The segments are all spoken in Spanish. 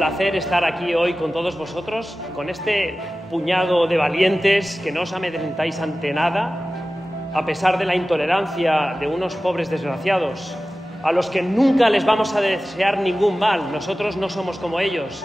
placer estar aquí hoy con todos vosotros, con este puñado de valientes que no os amedrentáis ante nada, a pesar de la intolerancia de unos pobres desgraciados, a los que nunca les vamos a desear ningún mal. Nosotros no somos como ellos.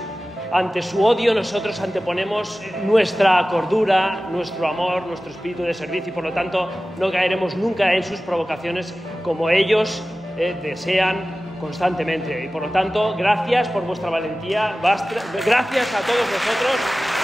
Ante su odio nosotros anteponemos nuestra cordura, nuestro amor, nuestro espíritu de servicio y por lo tanto no caeremos nunca en sus provocaciones como ellos eh, desean constantemente. Y por lo tanto, gracias por vuestra valentía, gracias a todos vosotros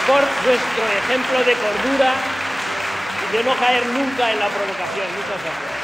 por vuestro ejemplo de cordura y de no caer nunca en la provocación. Muchas gracias.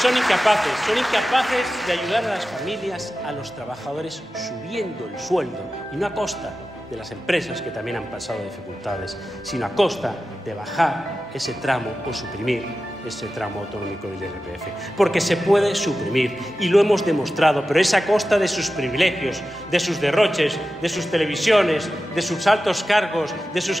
Son incapaces, son incapaces de ayudar a las familias, a los trabajadores subiendo el sueldo y no a costa de las empresas que también han pasado dificultades, sino a costa de bajar ese tramo o suprimir ese tramo autonómico del IRPF. Porque se puede suprimir y lo hemos demostrado, pero es a costa de sus privilegios, de sus derroches, de sus televisiones, de sus altos cargos, de sus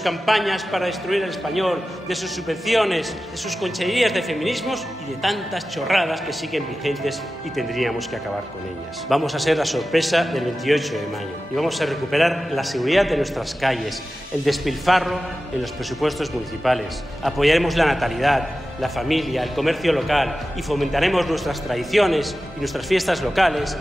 campañas para destruir el español, de sus subvenciones, de sus concherías de feminismos y de tantas chorradas que siguen vigentes y tendríamos que acabar con ellas. Vamos a ser la sorpresa del 28 de mayo y vamos a recuperar la seguridad de nuestras calles, el despilfarro en los presupuestos municipales, apoyaremos la natalidad, la familia, el comercio local y fomentaremos nuestras tradiciones y nuestras fiestas locales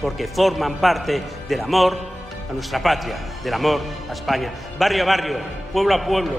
porque forman parte del amor a nuestra patria, del amor a España, barrio a barrio, pueblo a pueblo,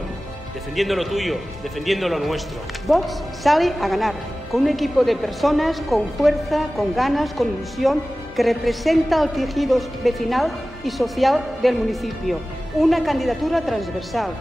defendiendo lo tuyo, defendiendo lo nuestro. Vox sale a ganar, con un equipo de personas con fuerza, con ganas, con ilusión, que representa el tejido vecinal y social del municipio. Una candidatura transversal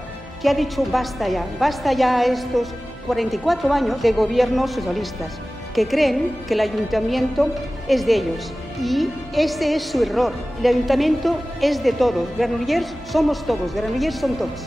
que ha dicho basta ya, basta ya a estos 44 años de gobiernos socialistas que creen que el ayuntamiento es de ellos y ese es su error. El ayuntamiento es de todos. Granollers somos todos, Granollers son todos.